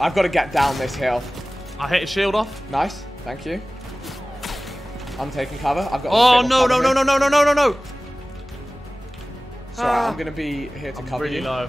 I've got to get down this hill. I hit his shield off. Nice. Thank you. I'm taking cover. I've got. Oh bit no no no no no no no no! Sorry, Ah. I'm gonna be here to I'm cover really you. low.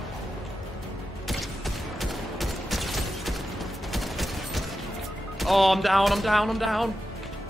Oh, I'm down, I'm down, I'm down.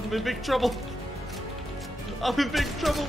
I'm in big trouble. I'm in big trouble.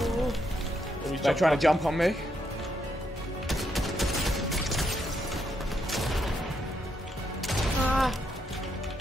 Oh. They're trying up. to jump on me.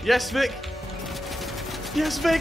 Yes, Vic. Yes, Vic.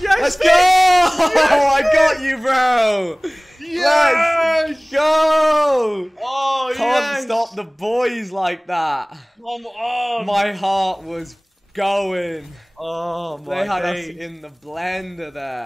Yes, Let's Vic. go! I got you, bro. Yes. Let's go! Oh, Can't yes. stop the boys like that. Come on. My heart was going. Oh, my They had us in the blender there.